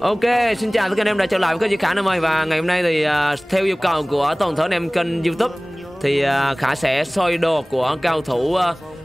Ok, xin chào tất cả anh em đã trở lại với kênh Khả em ơi. Và ngày hôm nay thì uh, theo yêu cầu của toàn thể anh em kênh youtube Thì uh, Khả sẽ soi đồ của cao thủ uh,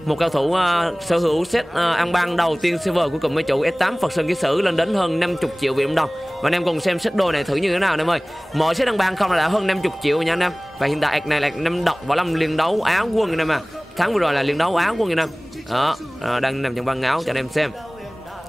Một cao thủ uh, sở hữu set uh, ăn ban đầu tiên server của cùng với chủ S8 Phật Sơn Ký Sử lên đến hơn 50 triệu Việt Nam đồng. Và anh em cùng xem set đồ này thử như thế nào anh em ơi. Mỗi set ăn ban không là đã hơn 50 triệu nha anh em. Và hiện tại này là năm độc và năm liên đấu áo quân anh em à Tháng vừa rồi là liên đấu áo quân anh em. Đó, uh, đang nằm trong băng áo cho anh em xem.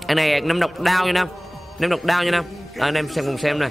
Anh này năm độc đao nha anh em nem độc đao nha nam. Đây anh em xem cùng xem này.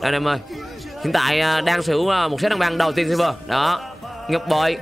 Đây anh em ơi. Hiện tại à, đang sở hữu à, một set đăng bang đầu tiên server. Đó. Ngọc bội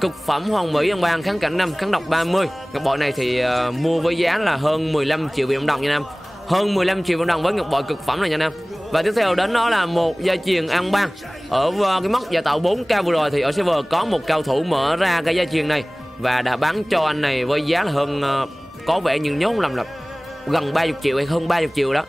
cực phẩm hoàng mỹ đăng bang kháng cảnh năm kháng độc 30 ngọc bội này thì uh, mua với giá là hơn 15 triệu việt đồng nha nam. Hơn 15 triệu việt đồng với ngọc bội cực phẩm này nha nam. Và tiếp theo đến đó là một gia truyền an bang. Ở cái mốc gia tạo 4k vừa rồi thì ở server có một cao thủ mở ra cái gia truyền này và đã bán cho anh này với giá là hơn uh, có vẻ như nhớ không lầm. là gần 30 triệu hay hơn 30 triệu đó.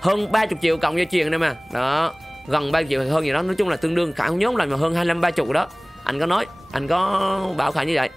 Hơn 30 triệu cộng dây chuyền đây mà. Đó, gần 30 triệu hay hơn gì đó. Nói chung là tương đương khả không nhớ là mà hơn 25 30 đó. Anh có nói, anh có bảo khả như vậy.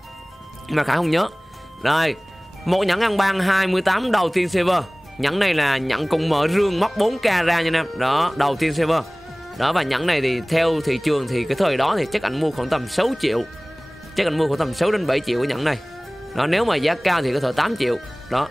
Mà khả không nhớ. Rồi, một nhẫn ăn ban 28 đầu tiên server nhẫn này là nhẫn cùng mở rương móc 4k ra nha em đó, đầu tiên server đó, và nhẫn này thì theo thị trường thì cái thời đó thì chắc anh mua khoảng tầm 6 triệu. Chắc anh mua khoảng tầm 6 đến 7 triệu cái nhẫn này. Đó, nếu mà giá cao thì có thể 8 triệu. Đó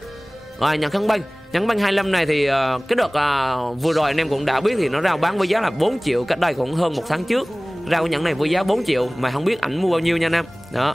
rồi nhà khăn banh. Nhắn banh 25 này thì uh, cái đợt uh, vừa rồi anh em cũng đã biết thì nó rao bán với giá là 4 triệu cách đây cũng hơn một tháng trước. Rao cái nhẫn này với giá 4 triệu mà không biết ảnh mua bao nhiêu nha anh em. Đó.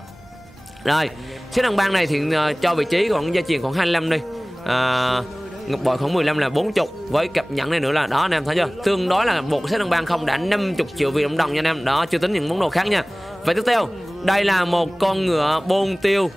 Rồi xếp đăng bang này thì uh, cho vị trí còn gia truyền khoảng 25 đi. Uh, ngọc bội khoảng 15 là 40 với cặp nhẫn này nữa là đó anh em thấy chưa? Tương đối là một xếp đăng bang không đã 50 triệu việt đồng đồng nha anh em. Đó chưa tính những món đồ khác nha. Vậy tiếp theo đây là một con ngựa bôn tiêu.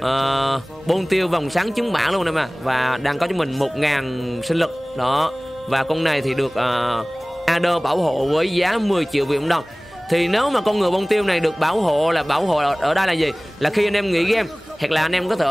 Ờ, uh, bôn tiêu vòng sáng chứng mã luôn em mà và đang có cho mình một ngàn sinh lực. Đó. Và con này thì được ờ, uh, Ader bảo hộ với giá 10 triệu Việt đồng. Thì nếu mà con ngựa bông tiêu này được bảo hộ là bảo hộ ở đây là gì? Là khi anh em nghỉ game hoặc là anh em có thể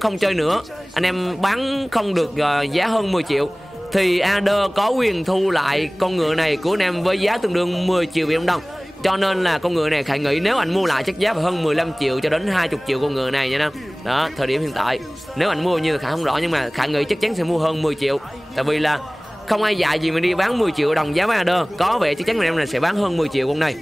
không chơi nữa anh em bán không được uh, giá hơn 10 triệu thì Ader có quyền thu lại con ngựa này của anh em với giá tương đương 10 triệu Việt đồng. Cho nên là con ngựa này Khải nghĩ nếu anh mua lại chắc giá phải hơn 15 triệu cho đến 20 triệu con ngựa này nha em đó, thời điểm hiện tại. Nếu anh mua như khả không rõ nhưng mà khả nghĩ chắc chắn sẽ mua hơn 10 triệu. Tại vì là không ai dạy gì mình đi bán 10 triệu đồng giá ba đơn Có vẻ chắc chắn là em này sẽ bán hơn 10 triệu con này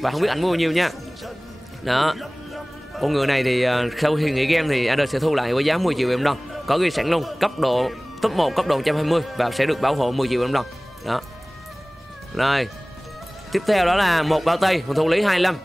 Và không biết anh mua bao nhiêu nha. Đó. Con người này thì uh, sau khi nghỉ game thì Ader sẽ thu lại với giá 10 triệu em đồng. Có ghi sẵn luôn cấp độ top 1 cấp độ 120 Và sẽ được bảo hộ 10 triệu em đồng. Đó. Rồi. Tiếp theo đó là một bao tây phòng thủ lý 25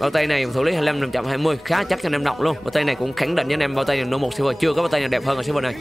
Bao tay này thủ lý 25 520 Khá chắc cho anh em đọc luôn. Bao tay này cũng khẳng định với anh em bao tay này nổ một server Chưa có bao tay nào đẹp hơn ở server này.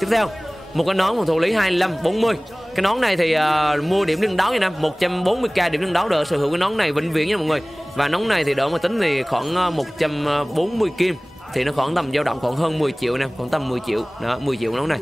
Tiếp theo một cái nón phòng thủ lý 25 40 Cái nón này thì uh, mua điểm liên đấu nha năm 140k điểm liên đấu được sở hữu cái nón này vĩnh viễn nha mọi người. Và nón này thì đỡ mà tính thì khoảng à, 140 kim. Thì nó khoảng tầm dao động khoảng hơn 10 triệu nè Khoảng tầm 10 triệu. Đó 10 triệu nón này.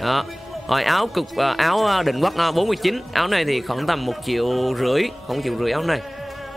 Đó. Rồi áo cực à, áo định quốc 49 áo này thì khoảng tầm một triệu rưỡi khoảng 1 triệu rưỡi áo này.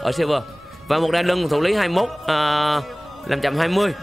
Ở server và một đai lưng thủ lý 21 uh, 520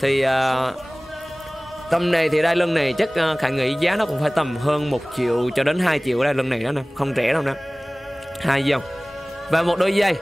thì à, tầm này thì đai lưng này chắc à, khả nghĩ giá nó cũng phải tầm hơn 1 triệu cho đến 2 triệu đai lưng này đó nè không rẻ đâu nè. Hai dòng. Và một đôi dây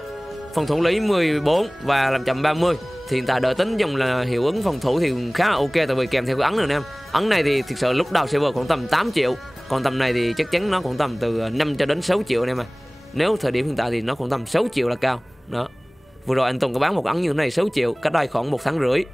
phòng thủ lý 14 và 530 thì hiện tại đợi tính dòng là hiệu ứng phòng thủ thì khá là ok tại vì kèm theo cái ấn rồi nè. Ấn này thì thực sự lúc đầu server khoảng tầm 8 triệu còn tầm này thì chắc chắn nó cũng tầm từ 5 cho đến 6 triệu anh em à nếu thời điểm hiện tại thì nó cũng tầm 6 triệu là cao. Đó vừa rồi anh Tùng có bán một ấn như thế này 6 triệu cách đây khoảng một tháng rưỡi.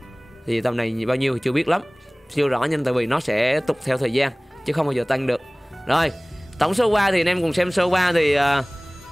Thì tầm này bao nhiêu chưa biết lắm. Chưa rõ nhưng tại vì nó sẽ tục theo thời gian chứ không bao giờ tăng được. Rồi tổng số qua thì anh em cùng xem số qua thì uh,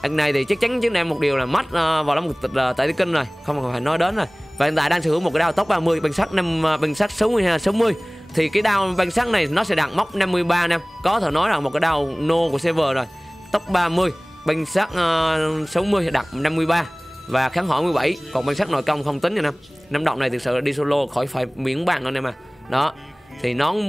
anh này thì chắc chắn chứ anh em một điều là mất uh, à, vào đó một tịch uh, tại kinh rồi không còn phải nói đến rồi. Và hiện tại đang sở hữu một cái đao tốc 30 bằng sắt năm bằng sắt 60 hay 60 thì cái đao bằng sắt này nó sẽ đạt mốc 53 năm có thể nói là một cái đao nô của server rồi. Tốc 30 bằng sắt uh, 60 đạt 53 và kháng hỏi 17 còn bản sắc nội công không tính nha năm năm động này thực sự là đi solo khỏi phải miễn bàn anh em mà. Đó, thì nón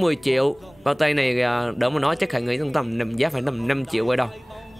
10 triệu, bao tay này à, đỡ mà nói chắc phải nghĩ tầm nằm, giá phải tầm 5 triệu quay đâu.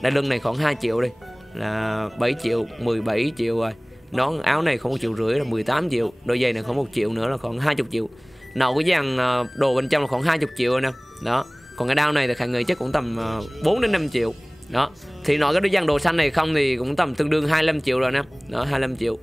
Đai lưng này khoảng 2 triệu đi, là 7 triệu 17 triệu rồi. Nón áo này không một triệu rưỡi là 18 triệu, đôi giày này không một triệu nữa là khoảng 20 triệu. Nậu cái dàn à, đồ bên trong là khoảng 20 triệu rồi nè. Đó, còn cái đao này thì khả người chắc cũng tầm à, 4 đến 5 triệu đó. Thì nói cái đôi giang đồ xanh này không thì cũng tầm tương đương 25 triệu rồi nè. Đó 25 triệu.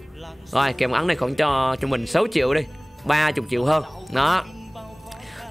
Rồi kèm ấn này khoảng cho cho mình 6 triệu đi. 30 triệu hơn. Đó.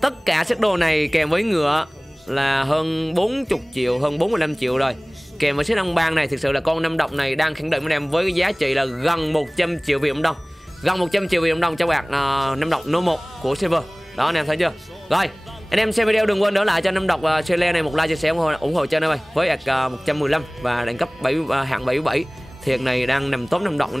Tất cả set đồ này kèm với ngựa là hơn 40 triệu hơn 45 triệu rồi. Kèm với set năm bang này thực sự là con năm độc này đang khẳng định với em với cái giá trị là gần 100 triệu Việt Nam đồng gần 100 triệu Việt Nam đồng cho bạc uh, à, năm độc no 1 của server. Đó anh em thấy chưa? Rồi anh em xem video đừng quên đỡ lại cho năm độc uh, ờ, Chile này một like chia sẻ ủng hộ ủng hộ cho anh em ơi. Với ạc ờ, uh, 115 và đẳng cấp 7 uh, ờ, hạng 77 thiệt này đang nằm top năm độc anh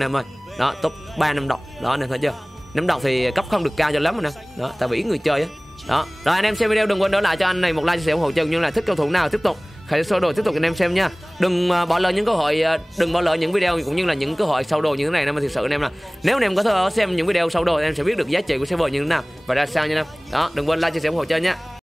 em ơi. Đó top 3 năm độc đó anh em thấy chưa? Năm độc thì cấp không được cao cho lắm rồi nè đó tại vì ít người chơi á. Đó rồi anh em xem video đừng quên đỡ lại cho anh này một like chia sẻ ủng hộ cho nhưng là thích cầu thủ nào tiếp tục. Khải sơ đồ tiếp tục anh em xem nha. Đừng uh, bỏ lỡ những cơ hội uh, à, đừng bỏ lỡ những video cũng như là những cơ hội sâu đồ như thế này em thực sự anh em là nếu anh em có thể xem những video sâu đồ em sẽ biết được giá trị của server như thế nào và ra sao nha em. Đó đừng quên like chia sẻ ủng hộ chơi nha.